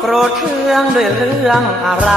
โกรธเคืองด้วยเรื่องอะไร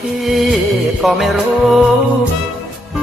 พี่ก็ไม่รู้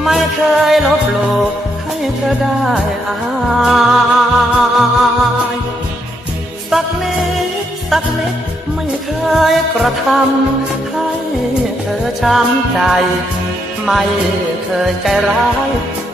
ไม่เคยลบหลู่ให้เธอได้อายสักนิดสักนิดไม่เคยกระทำให้เธอช้ำใจ ไม่เคยใจร้าย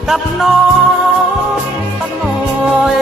กับน้องสักหน่อย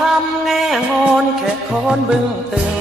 ทำแง่งอนแค่คนบึ้งตึง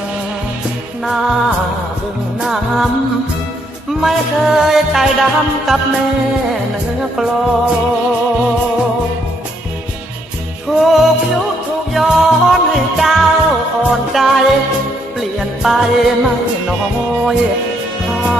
หน้าบึ้งน้ำไม่เคยใจดำกับแม่เนื้อกลอถูกยุถูกย้อนให้เจ้าอ่อนใจ เปลี่ยนไปไม่น้อยห้า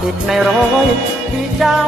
สิบในร้อยที่เจ้า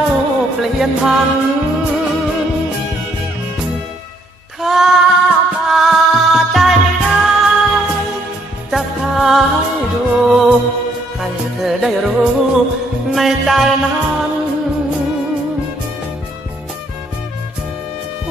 เปลี่ยนพันถ้า รู้ในใจนั้น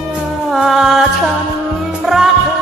ว่าฉันรักเธอ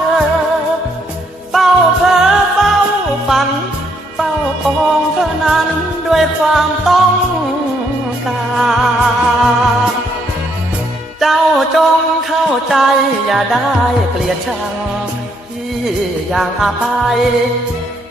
เฝ้าเพ้อเฝ้าฝันเฝ้าปองเธอนั้นด้วยความต้องการเจ้าจงเข้าใจอย่าได้เกลียดชังที่อย่างอภัย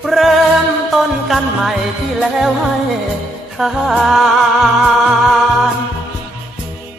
เริ่มต้นกันใหม่ที่แล้วให้ทาน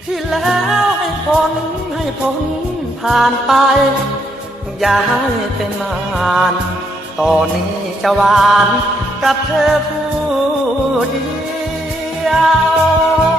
ที่แล้วให้พ้นให้พ้นผ่านไป อย่าให้เป็นมานตอนนี้จะหวานกับเธอผู้เดียว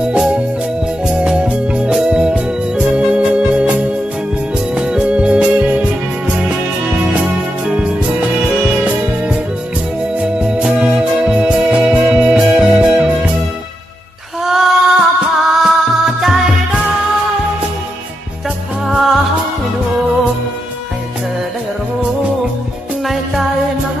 ใจนั้น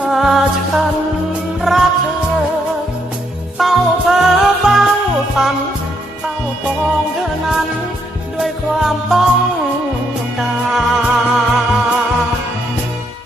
ว่าฉันรักเธอเฝ้าเพ้อเฝ้าฝันเฝ้าปองเธอนั้น ด้วยความต้องการ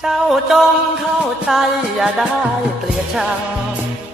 เจ้าจงเข้าใจอย่าได้เกลียดชัง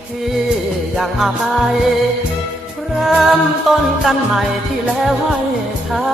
ที่ยังอาภัย เริ่มต้นกันใหม่ที่แล้วให้ทา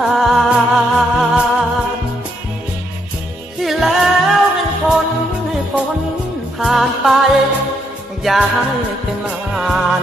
นที่แล้วเป็นคนให้พ้นผ่านไป อย่าให้เป็นมาน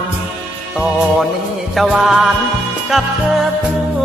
ตอนนี้จะหวานกับเธอ